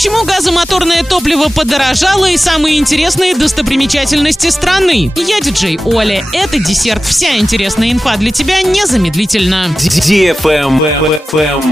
Почему газомоторное топливо подорожало и самые интересные достопримечательности страны? Я диджей Оля. Это десерт. Вся интересная инфа для тебя незамедлительно.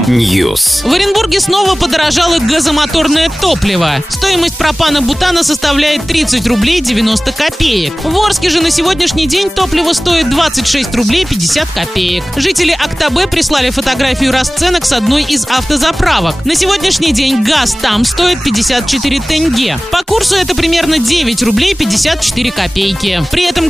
News. В Оренбурге снова подорожало газомоторное топливо. Стоимость пропана-бутана составляет 30 рублей 90 копеек. В Орске же на сегодняшний день топливо стоит 26 рублей 50 копеек. Жители Актабе прислали фотографию расценок с одной из автозаправок. На сегодняшний день газ там стоит 54 тенге. По курсу это примерно 9 рублей 54 копейки. При этом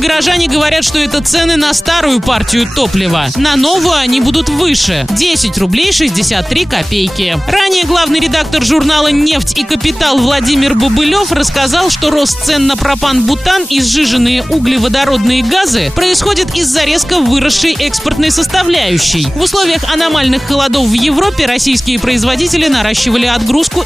горожане говорят, что это цены на старую партию топлива. На новую они будут выше – 10 рублей 63 копейки. Ранее главный редактор журнала «Нефть и капитал» Владимир Бобылев рассказал, что рост цен на пропан-бутан и сжиженные углеводородные газы происходит из-за резко выросшей экспортной составляющей. В условиях аномальных холодов в Европе российские производители наращивали отгрузку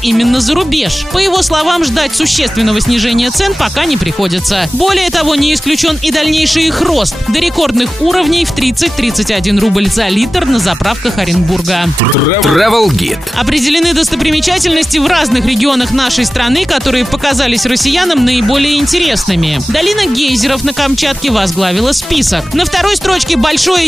именно за рубеж. По его словам, ждать существенного снижения цен пока не приходится. Более того, не исключен и дальнейший их рост до рекордных уровней в 30-31 рубль за литр на заправках Оренбурга. Travel Guide. Определены достопримечательности в разных регионах нашей страны, которые показались россиянам наиболее интересными. Долина гейзеров на Камчатке возглавила список. На второй строчке Большое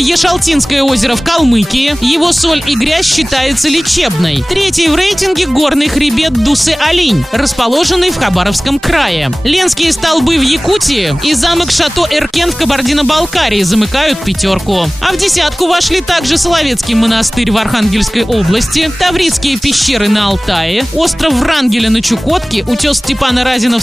Ешалтинское озеро в Калмыкии. Его соль и грязь считается лечебной. Третий в рейтинге горный хребет Дусы-Алинь, расположенный в Хабаровском крае. Ленские столбы в Якутии и замок Шато Эркен в Кабардино-Балкарии замыкают пятерку. А в десятку вошли также Соловецкий монастырь в Архангельской области, Таврические пещеры на Алтае, остров Врангеля на Чукотке, утес Степана Разина в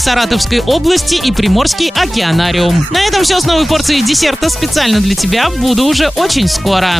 Саратовской области и Приморский океанариум. На этом все с новой порцией десерта специально для тебя. Буду уже очень скоро.